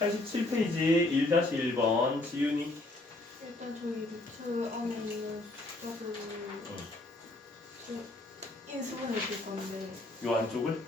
87페이지 1-1번 지윤이 일단 저희 루트 안에 있는 숫자들을 좀 인수분해 줄 건데 요 안쪽을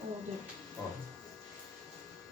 어, 네. 어.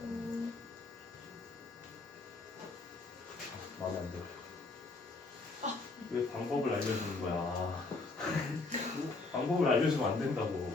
음, 마음에 안 들어. 왜 방법을 알려주는 거야? 방법을 알려주면 안 된다고.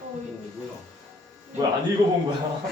어, 이- 뭐야? 뭐야 안 읽어본 거야?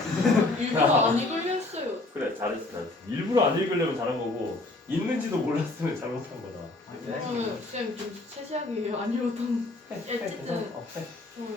일부러 안 읽으려 했어요. 그래 잘했어 잘했어. 일부러 안 읽으려면 잘한 거고 있는지도 몰랐으면 잘못한 거다. 그러면 쌤좀 세세하게 안 읽었던 어쨌든 어, 해. 좀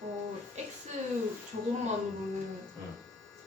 어, x 저것만으로는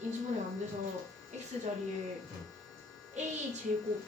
인수분해가 안 돼서 x 자리에 a 제곱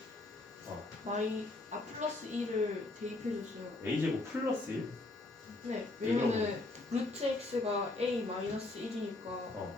어. 마이 아 플러스 2를 대입해줬어요. a 제곱 플러스 1. 네, 왜냐면은 루트 x가 a 마이너스 1이니까 어.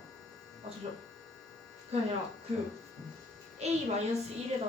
아 그게 아니라 그 a 마이너스 1에다가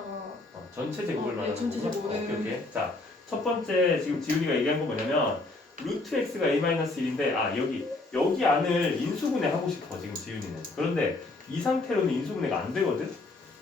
어, 전체 제곱을 어, 네, 말하는 전체 거고. 제곱. 어, 오케이 네. 오케이. 자, 첫 번째 지금 지훈이가 얘기한 거 뭐냐면 루트 x가 a-1인데 아 여기 여기 안을 인수분해 하고 싶어 지금 지훈이는. 그런데 이 상태로는 인수분해가 안 되거든.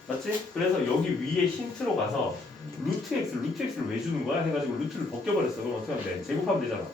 맞지? 그래서 여기 위에 힌트로 가서 루트 x 루트 x를 왜 주는 거야? 해가지고 루트를 벗겨버렸어. 그럼 어떻게 하면 돼? 제곱하면 되잖아.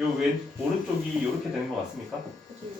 요 왼 오른쪽이 이렇게 되는 거 맞습니까? 그치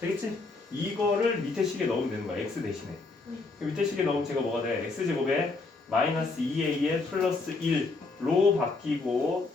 되겠지? 이거를 밑에 식에 넣으면 되는 거야. x 대신에. 음. 그 밑에 식에 넣으면 제가 뭐가 돼? x 제곱에 마이너스 2a에 플러스 1로 바뀌고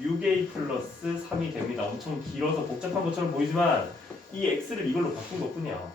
6a 플러스 3이 됩니다. 엄청 길어서 복잡한 것처럼 보이지만 이 x를 이걸로 바꾼 것뿐이야.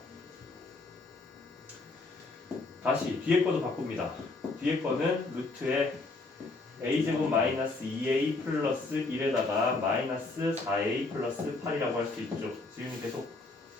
다시 뒤에 거도 바꿉니다. 뒤에 거는 루트에 a 제곱 마이너스 2a 플러스 1에다가 마이너스 4a 플러스 8이라고 할 수 있죠. 지금 계속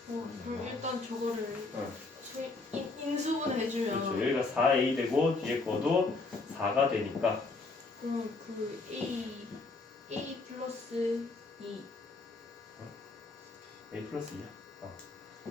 어, 그럼 일단 저거를 어. 소- 인, 인수분해 해주면 그렇죠. 여기가 4a 되고 뒤에 거도 4가 되니까 그럼 그 a a 플러스 2 a 플러스 2야.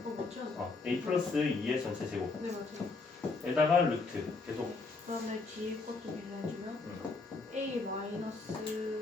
어 맞죠? 어, a 플러스 2의 전체 제곱. 네 맞아요. 에다가 루트 계속 그다음에 뒤에 것도 계산해주면 a 마이너스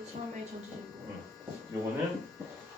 3의 전체 제곱. 요거는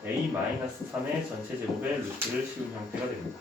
a 마이너스 3의 전체 제곱의 루트를 씌운 형태가 됩니다.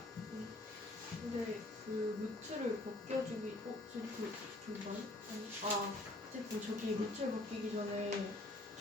근데 그 루트를 벗겨주기 어? 저기 그 저기만? 아니 아 어쨌든 저기 루트를 벗기기 전에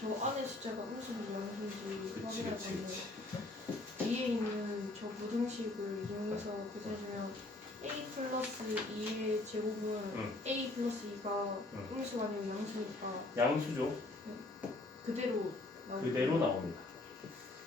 저 안에 숫자가 음수인지 양수인지 그치 확인할 그치 건데 그치. 뒤에 있는 저 무등식을 이용해서 계산해주면 a 플러스 2의 제곱은 응. a 플러스 2가 응. 음수가 아니고 양수니까 양수죠. 그대로 나오고 그대로 나옵니다.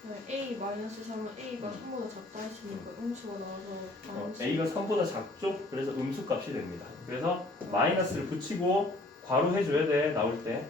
네, a 마이너스 3은 a가 3보다 작다 했으니까 음수가 나와서 어, 마이너스 a가 3보다 작죠? 그래서 음수 값이 됩니다. 그래서 마이너스를 붙이고 괄호 해줘야 돼 나올 때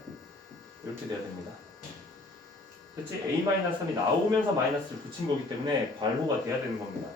이렇게 돼야 됩니다. 그치? a-3이 나오면서 마이너스를 붙인 거기 때문에 괄호가 돼야 되는 겁니다.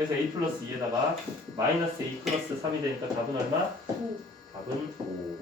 그래서 a 플러스 2에다가 마이너스 a 플러스 3이 되니까 답은 얼마? 9 답은 5.